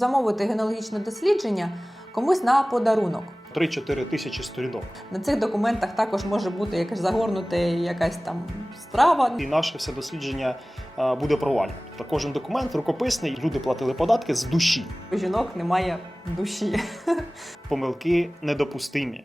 замовити генеалогічне дослідження комусь на подарунок. 3-4 тисячі сторінок. На цих документах також може бути якась загорнута якась там страва. І наше все дослідження буде провальним. Тобто кожен документ рукописний, люди платили податки з душі. У жінок немає душі. Помилки недопустимі.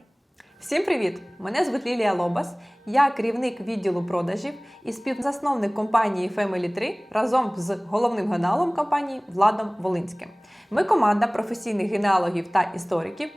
Всім привіт! Мене звуть Лілія Лобас. Я керівник відділу продажів і співзасновник компанії Family 3 разом з головним генеалом компанії Владом Волинським. Ми команда професійних генеалогів та істориків.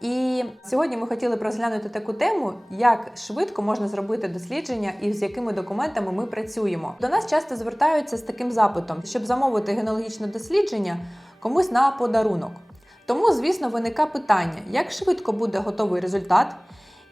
І сьогодні ми хотіли б розглянути таку тему, як швидко можна зробити дослідження і з якими документами ми працюємо. До нас часто звертаються з таким запитом, щоб замовити генеалогічне дослідження комусь на подарунок. Тому, звісно, виникає питання, як швидко буде готовий результат.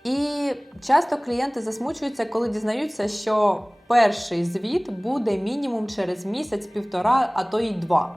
І часто клієнти засмучуються, коли дізнаються, що перший звіт буде мінімум через місяць, півтора, а то й два.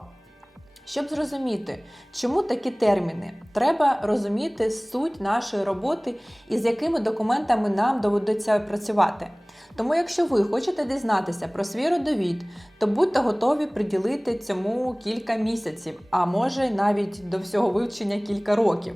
Щоб зрозуміти, чому такі терміни, треба розуміти суть нашої роботи і з якими документами нам доведеться працювати. Тому, якщо ви хочете дізнатися про свій родовід, то будьте готові приділити цьому кілька місяців, а може навіть до всього вивчення кілька років.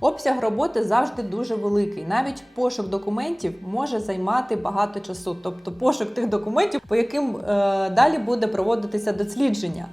Обсяг роботи завжди дуже великий. Навіть пошук документів може займати багато часу, тобто пошук тих документів, по яким е, далі буде проводитися дослідження.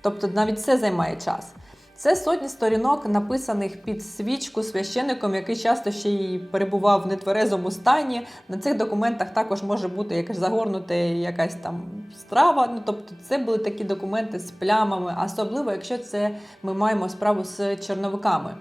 Тобто навіть це займає час. Це сотні сторінок, написаних під свічку священником, який часто ще й перебував в нетверезому стані. На цих документах також може бути якась загорнута якась там страва. Ну тобто, це були такі документи з плямами, особливо якщо це ми маємо справу з чорновиками.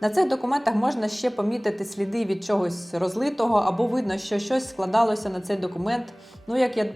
На цих документах можна ще помітити сліди від чогось розлитого, або видно, що щось складалося на цей документ. Ну, як я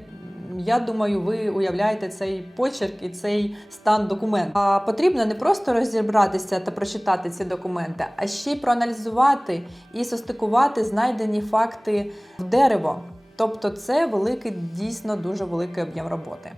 я думаю, ви уявляєте цей почерк і цей стан документу. А потрібно не просто розібратися та прочитати ці документи, а ще й проаналізувати і состикувати знайдені факти в дерево. Тобто, це великий, дійсно дуже великий об'єм роботи.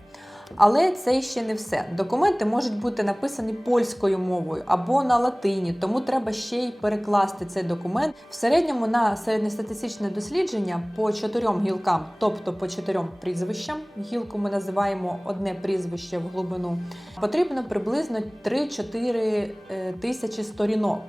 Але це ще не все. Документи можуть бути написані польською мовою або на латині, тому треба ще й перекласти цей документ. В середньому на середньостатистичне дослідження по чотирьом гілкам, тобто по чотирьом прізвищам. Гілку ми називаємо одне прізвище в глибину. Потрібно приблизно 3-4 е, тисячі сторінок.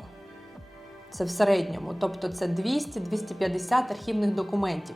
Це в середньому, тобто це 200-250 архівних документів.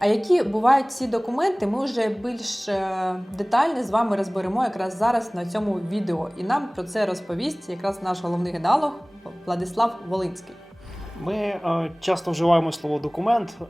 А які бувають ці документи, ми вже більш е, детально з вами розберемо якраз зараз на цьому відео. І нам про це розповість якраз наш головний генеалог Владислав Волинський. Ми е, часто вживаємо слово документ е,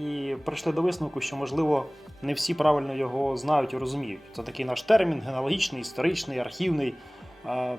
і прийшли до висновку, що можливо не всі правильно його знають і розуміють. Це такий наш термін генеалогічний, історичний, архівний.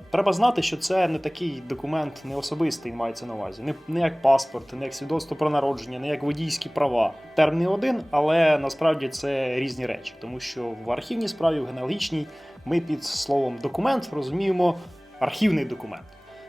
Треба знати, що це не такий документ не особистий мається на увазі, не, не як паспорт, не як свідоцтво про народження, не як водійські права. Термін один, але насправді це різні речі, тому що в архівній справі, в генеалогічній, ми під словом документ розуміємо архівний документ.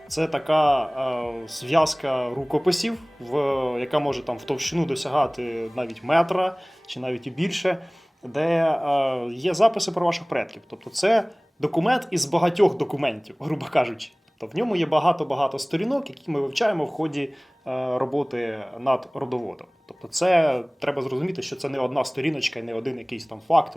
Це така е, зв'язка рукописів, в, яка може там в товщину досягати навіть метра чи навіть і більше, де е, є записи про ваших предків. Тобто це документ із багатьох документів, грубо кажучи. Тобто в ньому є багато-багато сторінок, які ми вивчаємо в ході е, роботи над родоводом. Тобто, це треба зрозуміти, що це не одна сторіночка не один якийсь там факт,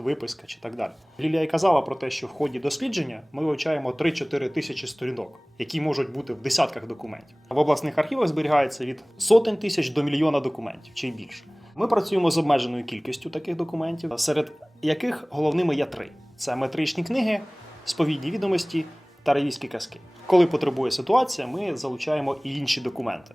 виписка чи так далі. Лілія й казала про те, що в ході дослідження ми вивчаємо 3-4 тисячі сторінок, які можуть бути в десятках документів. В обласних архівах зберігається від сотень тисяч до мільйона документів чи більше. Ми працюємо з обмеженою кількістю таких документів, серед яких головними є три: це метричні книги, сповідні відомості та ревійські казки. Коли потребує ситуація, ми залучаємо і інші документи.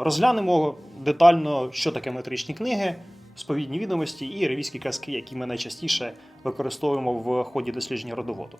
Розглянемо детально, що таке метричні книги, сповідні відомості і ревійські казки, які ми найчастіше використовуємо в ході дослідження родоводу.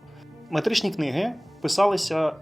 Метричні книги писалися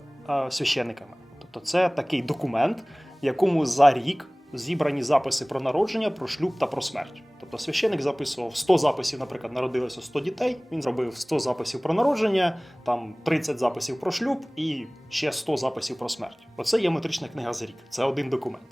священниками. Тобто це такий документ, в якому за рік зібрані записи про народження, про шлюб та про смерть. Тобто священник записував 100 записів, наприклад, народилося 100 дітей. Він зробив 100 записів про народження, там 30 записів про шлюб і ще 100 записів про смерть. Оце є метрична книга за рік. Це один документ.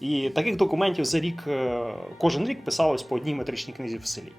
І таких документів за рік е, кожен рік писалось по одній метричній книзі в селі.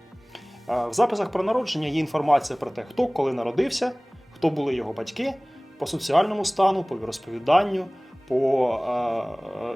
Е, В записах про народження є інформація про те, хто коли народився, хто були його батьки, по соціальному стану, по віросповіданню, по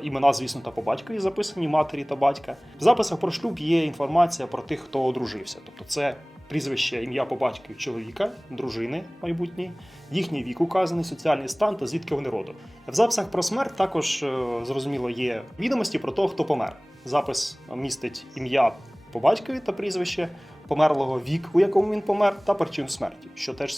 е, імена, звісно, та по батькові записані матері та батька. В записах про шлюб є інформація про тих, хто одружився. Тобто це прізвище, ім'я по батькові чоловіка, дружини майбутньої, їхній вік указаний, соціальний стан та звідки вони родом. В записах про смерть також е, зрозуміло є відомості про того, хто помер. Запис містить ім'я по батькові та прізвище померлого вік, у якому він помер, та причину смерті, що теж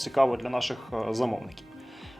цікаво для наших е, замовників.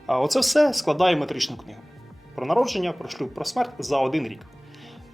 А оце все складає метричну книгу про народження, про шлюб, про смерть за один рік.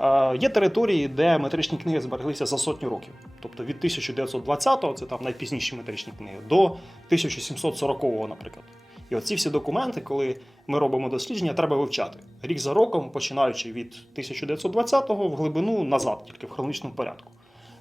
Е, Є території, де метричні книги збереглися за сотню років, тобто від 1920-го, це там найпізніші метричні книги, до 1740-го, наприклад. І оці всі документи, коли ми робимо дослідження, треба вивчати рік за роком, починаючи від 1920-го в глибину назад, тільки в хронологічному порядку.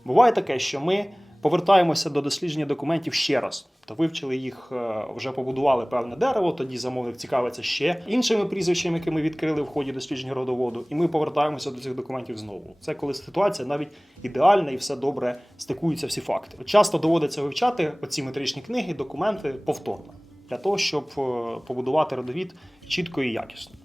Буває таке, що ми повертаємося до дослідження документів ще раз. То вивчили їх, е, вже побудували певне дерево, тоді замовник цікавиться ще іншими прізвищами, які ми відкрили в ході дослідження родоводу, і ми повертаємося до цих документів знову. Це коли ситуація навіть ідеальна і все добре стикуються всі факти. Часто доводиться вивчати оці метричні книги, документи повторно для того, щоб е, побудувати родовід чітко і якісно.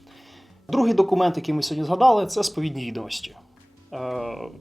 Другий документ, який ми сьогодні згадали, це сповідні відомості. Е,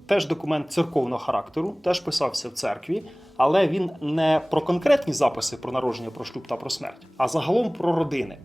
Теж документ церковного характеру, теж писався в церкві, але він не про конкретні записи про народження, про шлюб та про смерть, а загалом про родини.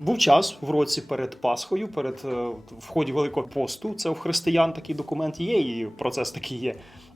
Був час в році перед Пасхою, перед е, в ході Великого посту. Це у християн такий документ є, і процес такий є.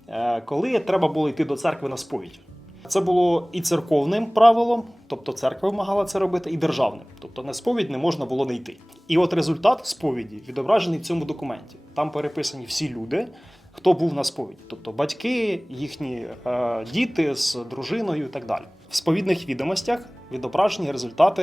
е, Коли треба було йти до церкви на сповідь. Це було і церковним правилом, тобто церква вимагала це робити, і державним, тобто на сповідь не можна було не йти. І от результат сповіді відображений в цьому документі. Там переписані всі люди, хто був на сповіді, тобто батьки, їхні е, діти з дружиною і так далі. В сповідних відомостях відображені результати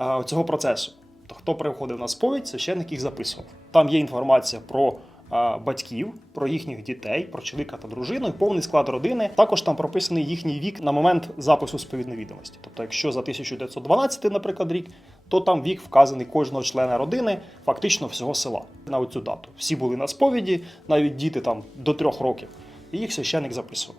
е, цього процесу. То хто приходив на сповідь, священник їх записував. Там є інформація про батьків, про їхніх дітей, про чоловіка та дружину, і повний склад родини. Також там прописаний їхній вік на момент запису сповідної відомості. Тобто, якщо за 1912, наприклад, рік, то там вік вказаний кожного члена родини, фактично всього села на оцю дату. Всі були на сповіді, навіть діти там до трьох років. І їх священник записував.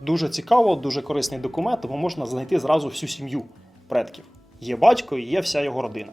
Дуже цікаво, дуже корисний документ, тому можна знайти зразу всю сім'ю предків. Є батько і є вся його родина.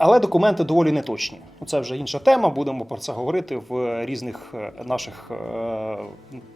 Але документи доволі неточні. Це вже інша тема. Будемо про це говорити в різних е, наших е,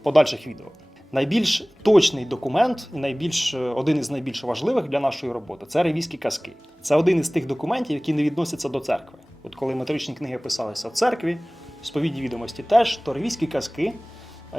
подальших відео. Найбільш точний документ, і найбільш е, один із найбільш важливих для нашої роботи це ревізькі казки. Це один із тих документів, які не відносяться до церкви. От коли метричні книги писалися в церкві, сповідні відомості теж, то ревізькі казки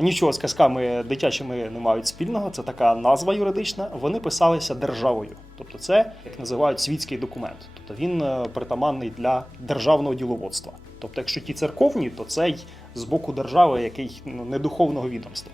нічого з казками дитячими не мають спільного. Це така назва юридична. Вони писалися державою. Тобто, це як називають світський документ. Тобто він е, притаманний для державного діловодства. Тобто, якщо ті церковні, то цей з боку держави, який ну, не духовного відомства.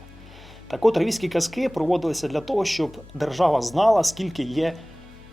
Так от ревізькі казки проводилися для того, щоб держава знала, скільки є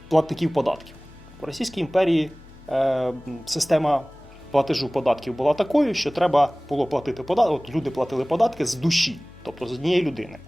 платників податків. В Російській імперії е, система платежу податків була такою, що треба було платити податки. От люди платили податки з душі, тобто з однієї людини.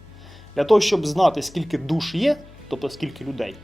Для того, щоб знати, скільки душ є, тобто скільки людей,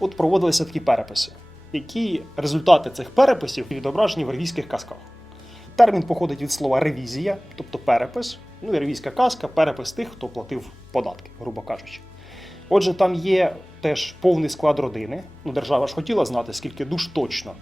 от проводилися такі переписи, які результати цих переписів відображені в ревізьких казках. Термін походить від слова ревізія, тобто перепис. Ну і ревізька казка, перепис тих, хто платив податки, грубо кажучи. Отже, там є теж повний склад родини. Ну, держава ж хотіла знати, скільки душ точно.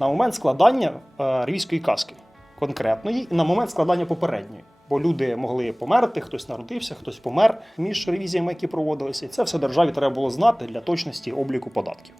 На момент складання е, ревізької казки конкретної і на момент складання попередньої. Бо люди могли померти, хтось народився, хтось помер між ревізіями, які проводилися. І це все державі треба було знати для точності обліку податків.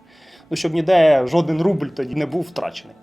Ну, щоб ніде жоден рубль тоді не був втрачений.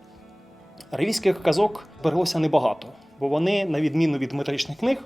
Ревізьких казок збереглося небагато, бо вони, на відміну від метричних книг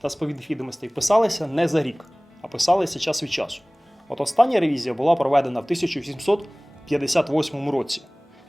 та сповідних відомостей, писалися не за рік, а писалися час від часу. От остання ревізія була проведена в 1858 році.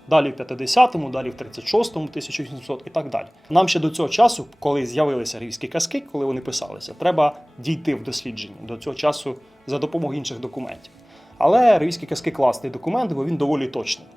Далі в 50-му, далі в 36-му, 1800 і так далі. Нам ще до цього часу, коли з'явилися рівські казки, коли вони писалися, треба дійти в дослідженні до цього часу за допомогою інших документів. Але ревізькі казки класний документ, бо він доволі точний.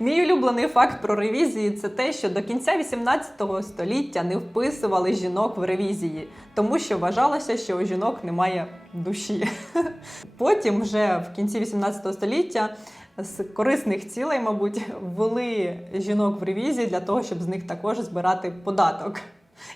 Мій улюблений факт про ревізії це те, що до кінця 18 століття не вписували жінок в ревізії, тому що вважалося, що у жінок немає душі. Потім, вже в кінці 18 століття, з корисних цілей, мабуть, ввели жінок в ревізії для того, щоб з них також збирати податок.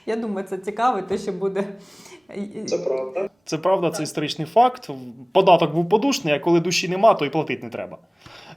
Я думаю, це цікаво, те, що буде. Це правда. Це правда, це історичний факт. Податок був подушний, а коли душі нема, то і платити не треба.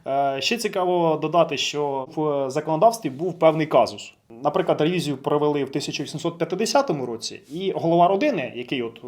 Е, Ще цікаво додати, що в законодавстві був певний казус. Наприклад, ревізію провели в 1850 році, і голова родини, який от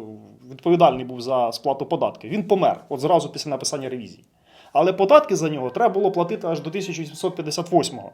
відповідальний був за сплату податків, він помер от зразу після написання ревізії. Але податки за нього треба було платити аж до 1858-го,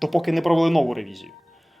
допоки не провели нову ревізію.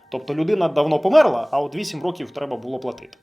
Тобто людина давно померла, а от 8 років треба було платити.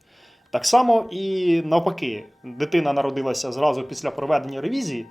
Так само і навпаки, дитина народилася зразу після проведення ревізії,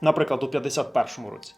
наприклад, у 51-му році,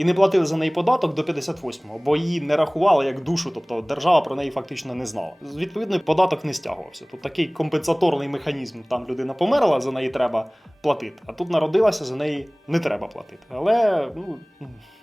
і не платили за неї податок до 58-го, бо її не рахували як душу, тобто держава про неї фактично не знала. Відповідно, податок не стягувався. Тут такий компенсаторний механізм. Там людина померла, за неї треба платити, а тут народилася, за неї не треба платити. Але ну,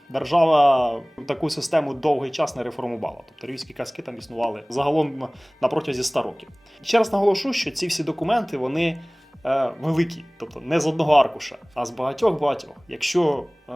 держава таку систему довгий час не реформувала. Тобто рівські казки там існували загалом на протязі 100 років. Ще раз наголошу, що ці всі документи вони е, великі, тобто не з одного аркуша, а з багатьох багатьох. Якщо е,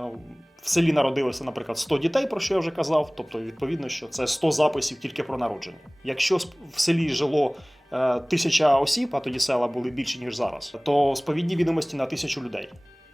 в селі народилося, наприклад, 100 дітей, про що я вже казав, тобто відповідно, що це 100 записів тільки про народження. Якщо в селі жило е, тисяча осіб, а тоді села були більше ніж зараз, то сповідні відомості на тисячу людей.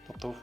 Тобто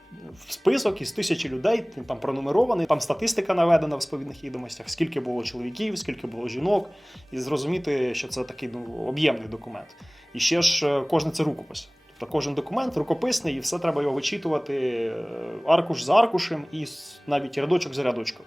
в список із тисячі людей він там пронумерований, там статистика наведена в сповідних відомостях, скільки було чоловіків, скільки було жінок, і зрозуміти, що це такий ну, об'ємний документ. І ще ж е, кожен це рукопис. Тобто кожен документ рукописний, і все треба його вичитувати е, аркуш за аркушем і навіть рядочок за рядочком.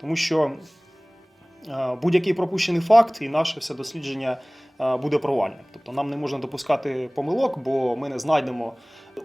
Тому що е, будь-який пропущений факт і наше все дослідження е, буде провальним. Тобто нам не можна допускати помилок, бо ми не знайдемо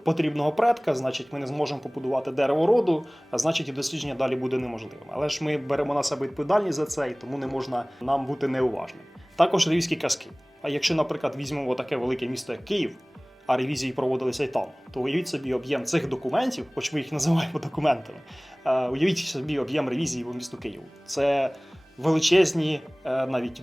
потрібного предка, значить, ми не зможемо побудувати дерево роду, а значить, і дослідження далі буде неможливим. Але ж ми беремо на себе відповідальність за це, і тому не можна нам бути неуважним. Також ревізькі казки. А якщо, наприклад, візьмемо таке велике місто, як Київ, а ревізії проводилися і там, то уявіть собі об'єм цих документів, хоч ми їх називаємо документами. е, Уявіть собі об'єм ревізії по місту Києву. Це величезні, е, навіть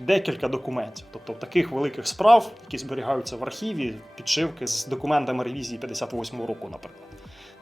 декілька документів. Тобто таких великих справ, які зберігаються в архіві, підшивки з документами ревізії 58-го року, наприклад.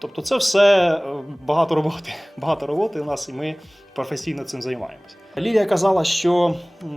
Тобто, це все е, багато роботи. Багато роботи у нас, і ми професійно цим займаємося. Лілія казала, що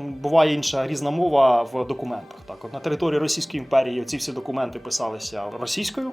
буває інша різна мова в документах. Так, от на території Російської імперії ці всі документи писалися російською.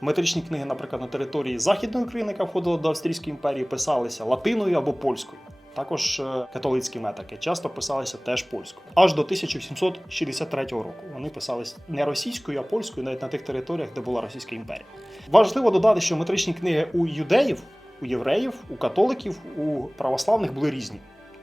Метричні книги, наприклад, на території Західної України, яка входила до Австрійської імперії, писалися латиною або польською. Також е, католицькі метики часто писалися теж польською. Аж до 1763 року вони писались не російською, а польською, навіть на тих територіях, де була Російська імперія. Важливо додати, що метричні книги у юдеїв, у євреїв, у католиків, у православних були різні.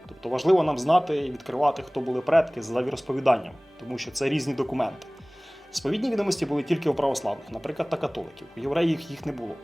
Тобто важливо нам знати і відкривати, хто були предки за віросповіданням, тому що це різні документи. Сповідні відомості були тільки у православних, наприклад, та католиків. У євреїв їх не було.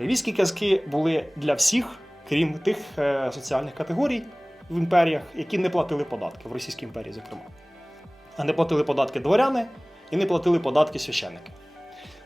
Ревізькі казки були для всіх, крім тих е, соціальних категорій в імперіях, які не платили податки в Російській імперії, зокрема. А не платили податки дворяни і не платили податки священники.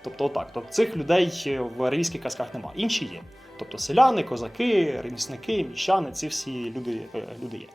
Тобто, отак. Тобто цих людей в ревізьких казках немає. Інші є. Тобто селяни, козаки, ремісники, міщани, ці всі люди, е, люди є.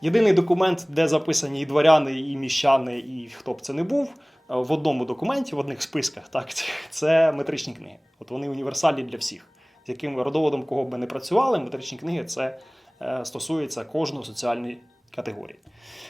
Єдиний документ, де записані і дворяни, і міщани, і хто б це не був, е, в одному документі, в одних списках, так, це- метричні книги. От вони універсальні для всіх. З яким родоводом кого б ми не працювали, метричні книги це е, стосується кожної соціальної категорії.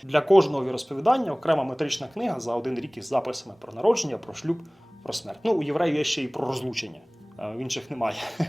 Для кожного віросповідання окрема метрична книга за один рік із записами про народження, про шлюб, про смерть. Ну, у євреїв є ще і про розлучення, е, в інших немає.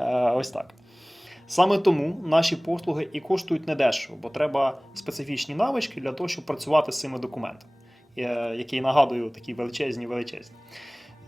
Е, Ось так. Саме тому наші послуги і коштують недешево, бо треба специфічні навички для того, щоб працювати з цими документами, е, які нагадую такі величезні величезні.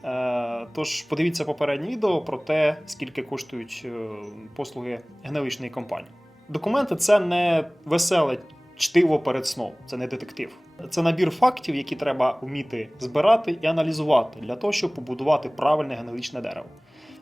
Е, Тож подивіться попереднє відео про те, скільки коштують е, послуги генеричної компанії. Документи це не веселе чтиво перед сном, це не детектив. Це набір фактів, які треба вміти збирати і аналізувати для того, щоб побудувати правильне генеричне дерево.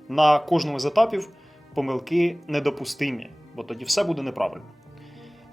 На кожному з етапів помилки недопустимі, бо тоді все буде неправильно.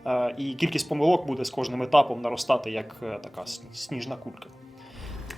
Е, І кількість помилок буде з кожним етапом наростати як е, така сніжна кулька.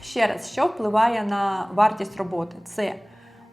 Ще раз, що впливає на вартість роботи? Це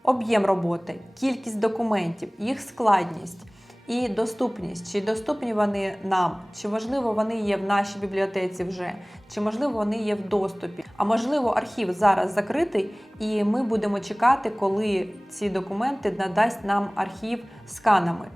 об'єм роботи, кількість документів, їх складність і доступність. Чи доступні вони нам, чи можливо вони є в нашій бібліотеці вже, чи можливо вони є в доступі. А можливо, архів зараз закритий, і ми будемо чекати, коли ці документи надасть нам архів сканами.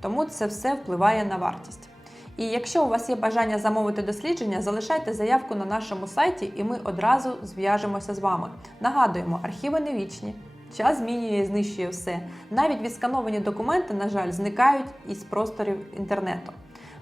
Тому це все впливає на вартість. І якщо у вас є бажання замовити дослідження, залишайте заявку на нашому сайті, і ми одразу зв'яжемося з вами. Нагадуємо, архіви не вічні. Час змінює і знищує все. Навіть відскановані документи, на жаль, зникають із просторів інтернету.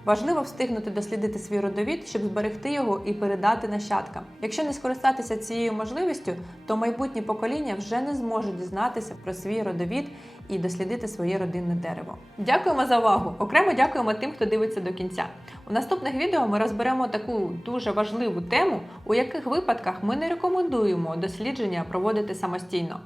Важливо встигнути дослідити свій родовід, щоб зберегти його і передати нащадкам. Якщо не скористатися цією можливістю, то майбутні покоління вже не зможуть дізнатися про свій родовід і дослідити своє родинне дерево. Дякуємо за увагу! Окремо дякуємо тим, хто дивиться до кінця. У наступних відео ми розберемо таку дуже важливу тему, у яких випадках ми не рекомендуємо дослідження проводити самостійно.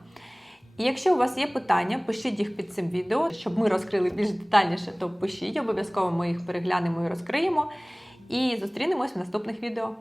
І якщо у вас є питання, пишіть їх під цим відео, щоб ми розкрили більш детальніше, то пишіть, обов'язково ми їх переглянемо і розкриємо. І зустрінемось в наступних відео.